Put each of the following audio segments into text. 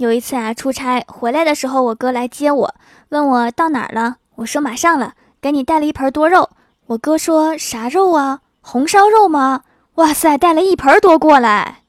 有一次啊，出差回来的时候，我哥来接我，问我到哪儿了。我说马上了，给你带了一盆多肉。我哥说啥肉啊？红烧肉吗？哇塞，带了一盆多过来。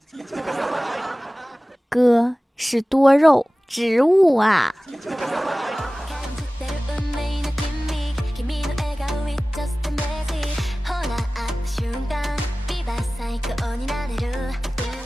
哥是多肉植物啊。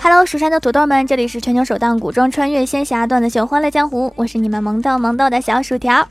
Hello，蜀山的土豆们，这里是全球首档古装穿越仙侠段子秀《欢乐江湖》，我是你们萌逗萌逗的小薯条。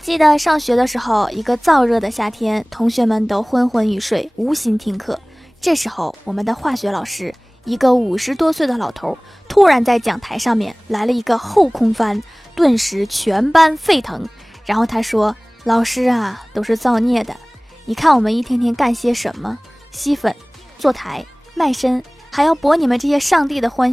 记得上学的时候，一个燥热的夏天，同学们都昏昏欲睡，无心听课。这时候，我们的化学老师，一个五十多岁的老头，突然在讲台上面来了一个后空翻，顿时全班沸腾。然后他说：“老师啊，都是造孽的！你看我们一天天干些什么？吸粉、坐台。”卖身还要博你们这些上帝的欢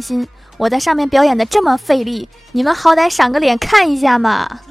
心，我在上面表演的这么费力，你们好歹赏个脸看一下嘛！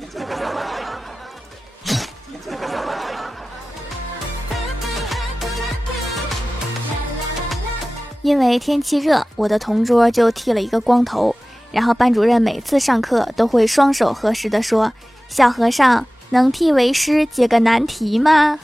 因为天气热，我的同桌就剃了一个光头，然后班主任每次上课都会双手合十的说：“小和尚能替为师解个难题吗？”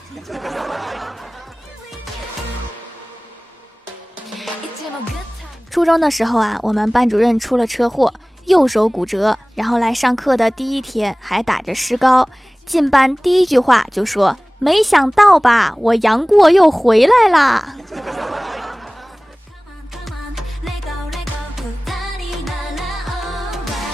初中的时候啊，我们班主任出了车祸，右手骨折，然后来上课的第一天还打着石膏，进班第一句话就说：“没想到吧，我杨过又回来啦！”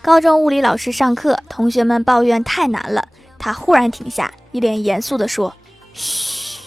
高中物理老师上课，同学们抱怨太难了，他忽然停下，一脸严肃地说：“嘘，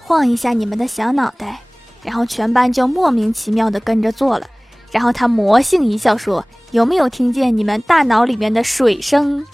晃一下你们的小脑袋。”然后全班就莫名其妙的跟着做了，然后他魔性一笑说：“有没有听见你们大脑里面的水声？”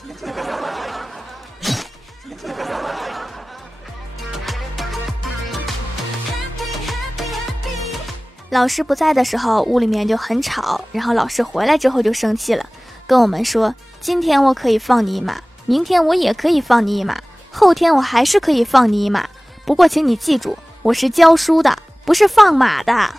老师不在的时候，屋里面就很吵。然后老师回来之后就生气了，跟我们说：“今天我可以放你一马，明天我也可以放你一马，后天我还是可以放你一马。不过请你记住，我是教书的。”不是放马的，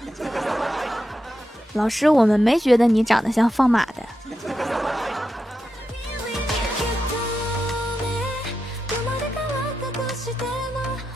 老师，我们没觉得你长得像放马的。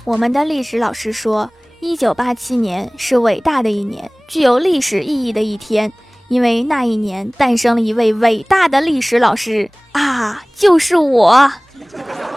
我们的历史老师说，一九八七年是伟大的一年，具有历史意义的一天，因为那一年诞生了一位伟大的历史老师啊，就是我。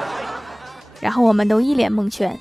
然后我们都一脸蒙圈。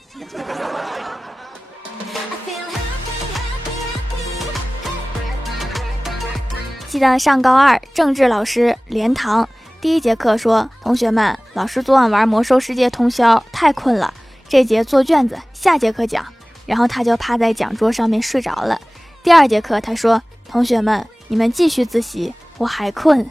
记得上高二，政治老师连堂第一节课说：“同学们，老师昨晚玩魔兽世界通宵，太困了，这节做卷子，下节课讲。”然后他就趴在讲桌上面睡着了。第二节课他说：“同学们，你们继续自习，我还困。”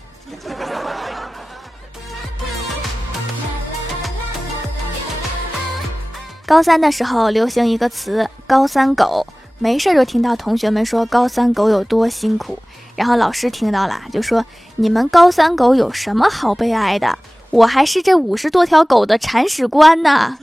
高三的时候流行一个词“高三狗”，没事就听到同学们说高三狗有多辛苦。然后老师听到了，就说：“你们高三狗有什么好悲哀的？我还是这五十多条狗的铲屎官呢。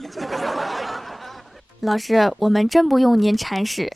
”老师，我们真不用您铲屎。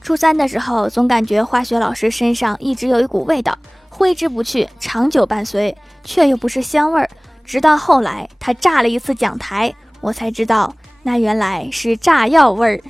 初三的时候，总感觉化学老师身上一直有一股味道，挥之不去，长久伴随，却又不是香味儿。直到后来，他炸了一次讲台，我才知道。那原来是炸药味儿。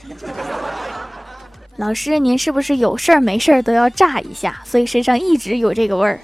老师，您是不是有事儿没事儿都要炸一下，所以身上一直有这个味儿？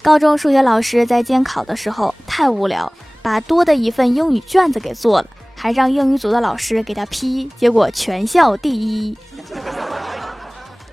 高中数学老师在监考的时候太无聊，把多的一份英语卷子给做了，还让英语组的老师给他批，结果全校第一。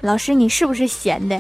老师，你是不是闲的？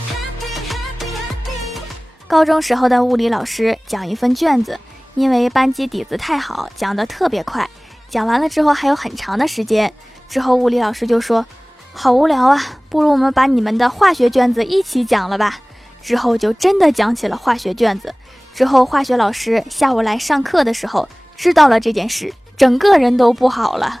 高中时候的物理老师讲一份卷子，因为班级底子太好，讲得特别快。讲完了之后还有很长的时间，之后物理老师就说：“好无聊啊，不如我们把你们的化学卷子一起讲了吧。”之后就真的讲起了化学卷子。之后化学老师下午来上课的时候知道了这件事，整个人都不好了。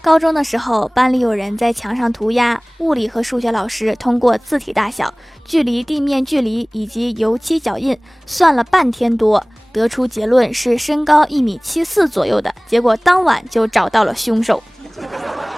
高中的时候，班里有人在墙上涂鸦，物理和数学老师通过字体大小、距离地面距离以及油漆脚印算了半天多，得出结论是身高一米七四左右的。结果当晚就找到了凶手。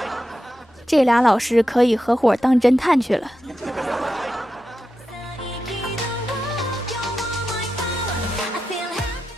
这俩老师可以合伙当侦探去了。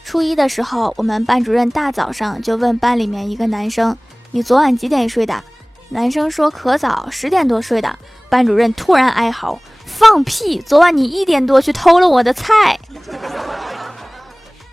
初一的时候，我们班主任大早上就问班里面一个男生。你昨晚几点睡的？男生说可早，十点多睡的。班主任突然哀嚎：“放屁！昨晚你一点多去偷了我的菜，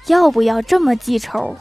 要不要这么记仇？”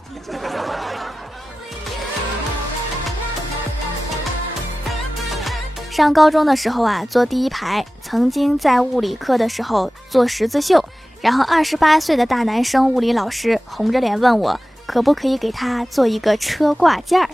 上高中的时候啊，坐第一排，曾经在物理课的时候做十字绣，然后二十八岁的大男生物理老师红着脸问我。可不可以给他做一个车挂件儿？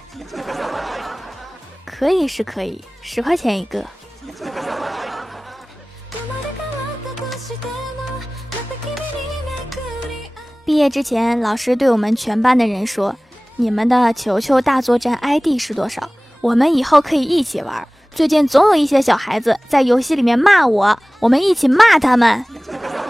可以是可以，十块钱一个。毕业之前，老师对我们全班的人说：“你们的球球大作战 ID 是多少？我们以后可以一起玩。最近总有一些小孩子在游戏里面骂我，我们一起骂他们。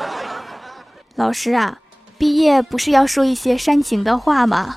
”老师啊。毕业不是要说一些煽情的话吗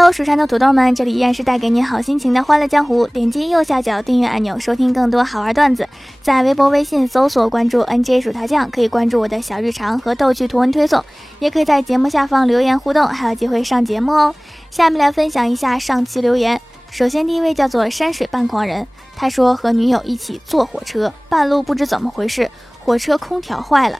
？Hello，蜀山的土豆们，这里依然是带给你好心情的欢乐江湖。点击右下角订阅按钮，收听更多好玩段子。在微博、微信搜索关注 NJ 薯条酱，可以关注我的小日常和逗趣图文推送，也可以在节目下方留言互动，还有机会上节目哦。下面来分享一下上期留言。首先，第一位叫做山水半狂人，他说和女友一起坐火车，半路不知怎么回事，火车空调坏了，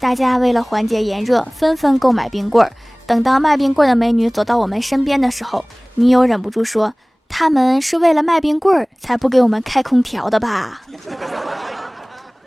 大家为了缓解炎热，纷纷购买冰棍儿。等到卖冰棍的美女走到我们身边的时候，女友忍不住说：“他们是为了卖冰棍才不给我们开空调的吧？”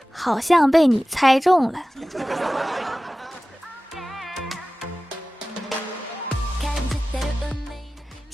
好像被你猜中了。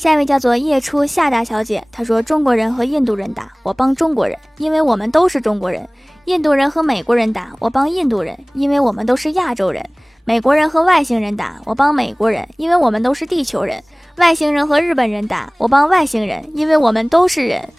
下一位叫做夜初夏大小姐，她说：“中国人和印度人打，我帮中国人，因为我们都是中国人；印度人和美国人打，我帮印度人，因为我们都是亚洲人；美国人和外星人打，我帮美国人，因为我们都是地球人；外星人和日本人打，我帮外星人，因为我们都是人。”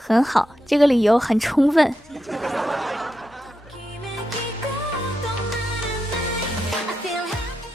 很好，这个理由很充分。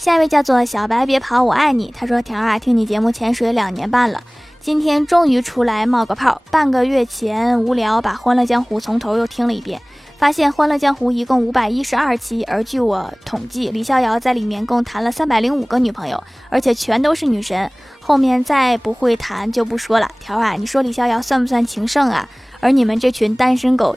下一位叫做小白，别跑，我爱你。他说：“条啊，听你节目潜水两年半了，今天终于出来冒个泡。半个月前无聊，把《欢乐江湖》从头又听了一遍，发现《欢乐江湖》一共五百一十二期，而据我统计，李逍遥在里面共谈了三百零五个女朋友，而且全都是女神。后面再不会谈就不说了。条啊，你说李逍遥算不算情圣啊？而你们这群单身狗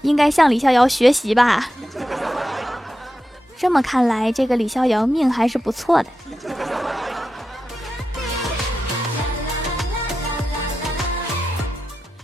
应该向李逍遥学习吧。”这么看来，这个李逍遥命还是不错的。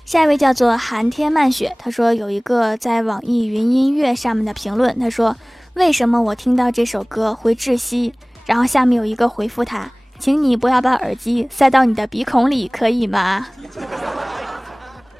下一位叫做寒天漫雪，他说有一个在网易云音乐上面的评论，他说为什么我听到这首歌会窒息？然后下面有一个回复他，请你不要把耳机塞到你的鼻孔里，可以吗？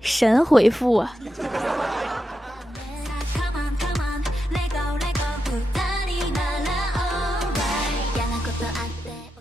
神回复啊！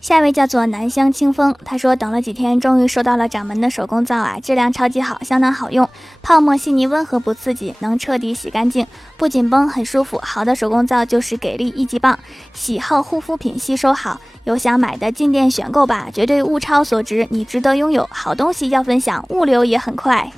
下一位叫做南乡清风，他说等了几天，终于收到了掌门的手工皂啊，质量超级好，相当好用，泡沫细腻，温和不刺激，能彻底洗干净，不紧绷，很舒服。好的手工皂就是给力一级棒，喜好护肤品吸收好，有想买的进店选购吧，绝对物超所值，你值得拥有。好东西要分享，物流也很快。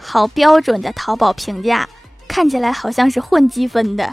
好标准的淘宝评价，看起来好像是混积分的。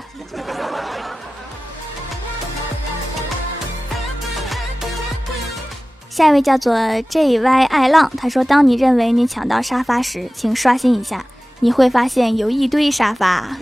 下一位叫做 JY 爱浪，他说：“当你认为你抢到沙发时，请刷新一下，你会发现有一堆沙发。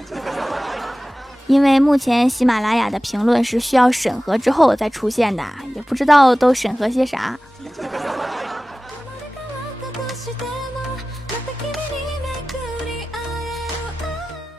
因为目前喜马拉雅的评论是需要审核之后再出现的，也不知道都审核些啥。”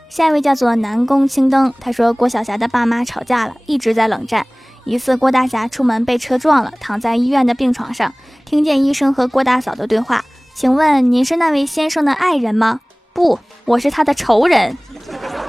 下一位叫做南宫青灯，他说：“郭晓霞的爸妈吵架了，一直在冷战。”一次，郭大侠出门被车撞了，躺在医院的病床上，听见医生和郭大嫂的对话，请问您是那位先生的爱人吗？不，我是他的仇人。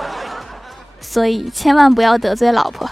所以千万不要得罪老婆。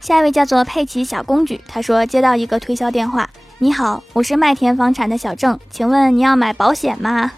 下一位叫做佩奇小公举，他说接到一个推销电话，你好，我是麦田房产的小郑，请问你要买保险吗？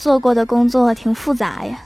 做过的工作挺复杂呀。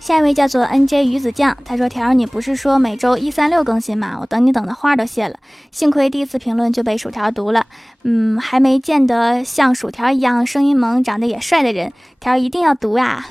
下一位叫做 N J 鱼子酱，他说：“条儿，你不是说每周一三六更新吗？我等你等的话都谢了。幸亏第一次评论就被薯条读了。嗯，还没见得像薯条一样声音萌、长得也帅的人，条儿一定要读啊！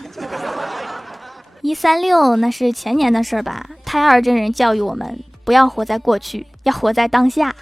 一三六那是前年的事儿吧？太二真人教育我们，不要活在过去，要活在当下。”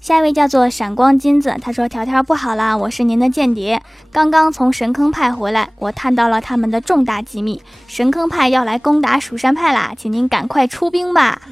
下一位叫做闪光金子，他说：“条条不好啦，我是您的间谍，刚刚从神坑派回来，我探到了他们的重大机密，神坑派要来攻打蜀山派啦，请您赶快出兵吧。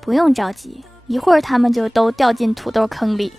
不用着急，一会儿他们就都掉进土豆坑里。”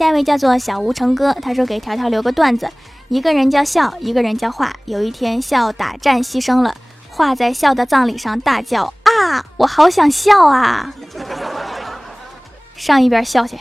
下一位叫做小吴成哥，他说：“给条条留个段子。”一个人叫笑，一个人叫画。有一天，笑打战牺牲了，画在笑的葬礼上大叫：“啊，我好想笑啊！”上一边笑去。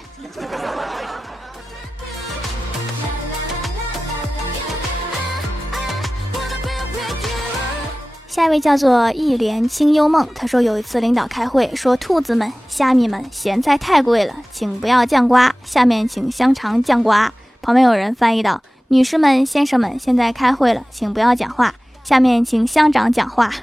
下一位叫做一帘清幽梦，他说有一次领导开会说：“兔子们、虾米们，咸菜太贵了，请不要酱瓜，下面请香肠酱瓜。”旁边有人翻译道。女士们、先生们，现在开会了，请不要讲话。下面请乡长讲话。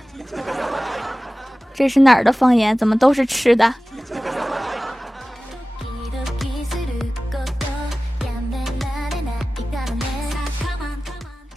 这是哪儿的方言？怎么都是吃的？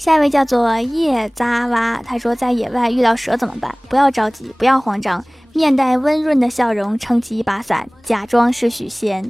下一位叫做叶扎哇，他说在野外遇到蛇怎么办？不要着急，不要慌张，面带温润的笑容，撑起一把伞，假装是许仙。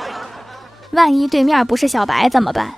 万一对面不是小白怎么办？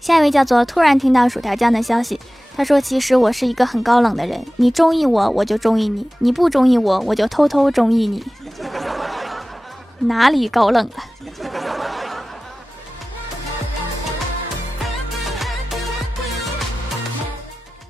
下一位叫做突然听到薯条酱的消息，他说：“其实我是一个很高冷的人，你中意我我就中意你，你不中意我我就偷偷中意你，哪里高冷了？”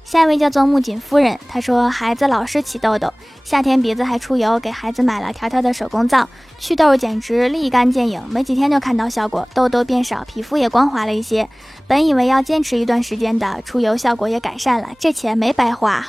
下一位叫做木槿夫人，她说孩子老是起痘痘，夏天鼻子还出油，给孩子买了条条的手工皂，祛痘简直立竿见影，没几天就看到效果，痘痘变少，皮肤也光滑了一些。本以为要坚持一段时间的，出油效果也改善了，这钱没白花。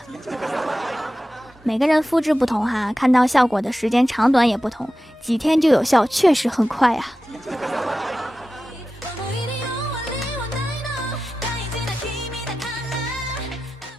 每个人肤质不同哈，看到效果的时间长短也不同，几天就有效，确实很快啊。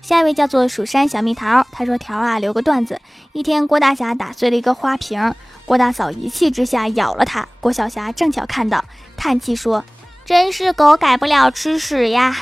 下一位叫做蜀山小蜜桃，他说：“条啊，留个段子。一天，郭大侠打碎了一个花瓶，郭大嫂一气之下咬了他。郭小霞正巧看到，叹气说：‘真是狗改不了吃屎呀！’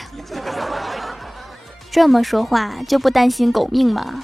这么说话就不担心狗命吗？”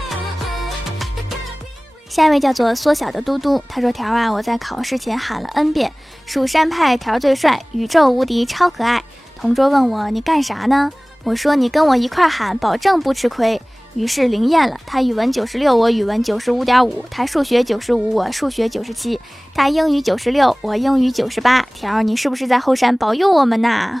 下一位叫做缩小的嘟嘟，他说：“条啊，我在考试前喊了 n 遍，蜀山派条最帅，宇宙无敌，超可爱。”同桌问我：“你干啥呢？”我说：“你跟我一块喊，保证不吃亏。”于是灵验了，他语文九十六，我语文九十五点五；他数学九十五，我数学九十七；他英语九十六，我英语九十八。条，你是不是在后山保佑我们呐？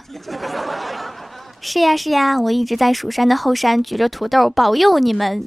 是呀是呀，我一直在蜀山的后山举着土豆保佑你们。